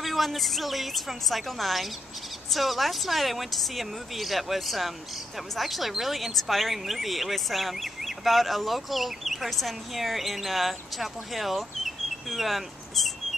everyone, this is Elise from Cycle 9. So last night I went to see a movie that was um, that was actually a really inspiring movie. It was um, about a local person here in uh, Chapel Hill who um,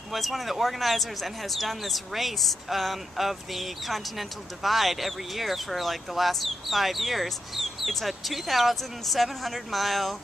was one of the organizers and has done this race um, of the Continental Divide every year for like the last five years. It's a 2,700 mile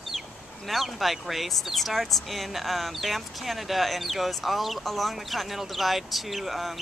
mountain bike race that starts in um, Banff, Canada and goes all along the Continental Divide to um,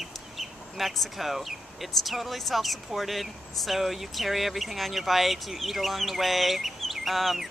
Mexico. It's totally self-supported, so you carry everything on your bike, you eat along the way, um,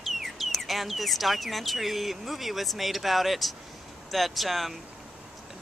and this documentary movie was made about it that um,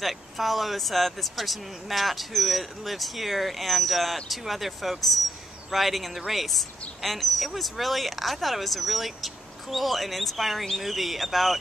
that follows uh, this person, Matt, who uh, lives here, and uh, two other folks riding in the race. And it was really, I thought it was a really cool and inspiring movie about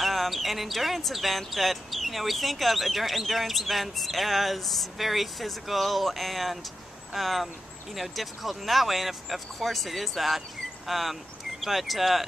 um, an endurance event that, you know, we think of endurance events as very physical and, um, you know, difficult in that way, and of, of course it is that. Um, but, uh,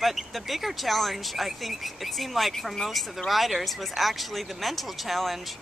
but the bigger challenge, I think, it seemed like for most of the riders, was actually the mental challenge.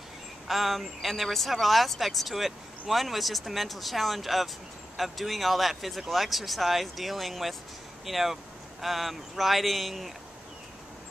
Um, and there were several aspects to it. One was just the mental challenge of, of doing all that physical exercise, dealing with, you know, um, riding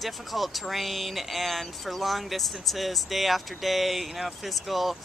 difficult terrain and for long distances, day after day, you know, physical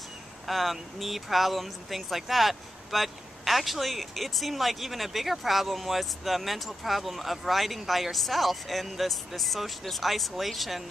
um, knee problems and things like that. But actually, it seemed like even a bigger problem was the mental problem of riding by yourself and this this social this isolation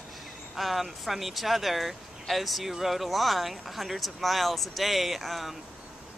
um, from each other as you rode along hundreds of miles a day um,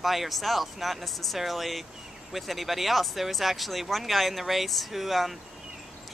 by yourself, not necessarily with anybody else. There was actually one guy in the race who um,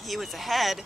he was ahead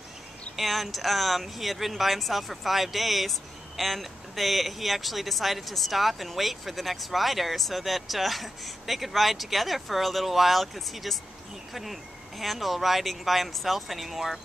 and um, he had ridden by himself for five days and they he actually decided to stop and wait for the next rider so that uh, they could ride together for a little while because he just he couldn't handle riding by himself anymore.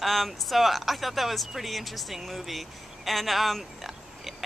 Um, so I thought that was a pretty interesting movie and um,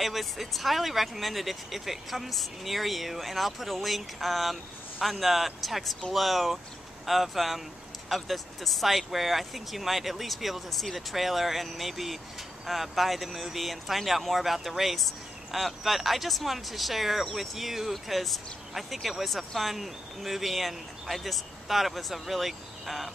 it was it's highly recommended if, if it comes near you and I'll put a link um, on the text below of um, of the, the site where I think you might at least be able to see the trailer and maybe uh, buy the movie and find out more about the race. Uh, but I just wanted to share with you because I think it was a fun movie and I just thought it was a really uh,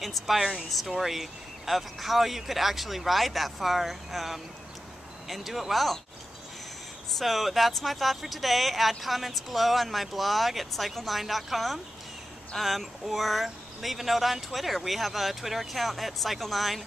inspiring story of how you could actually ride that far um, and do it well. So that's my thought for today. Add comments below on my blog at cycle9.com um, or leave a note on Twitter. We have a Twitter account at Cycle9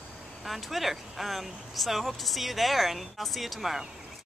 on Twitter. Um, so hope to see you there and I'll see you tomorrow.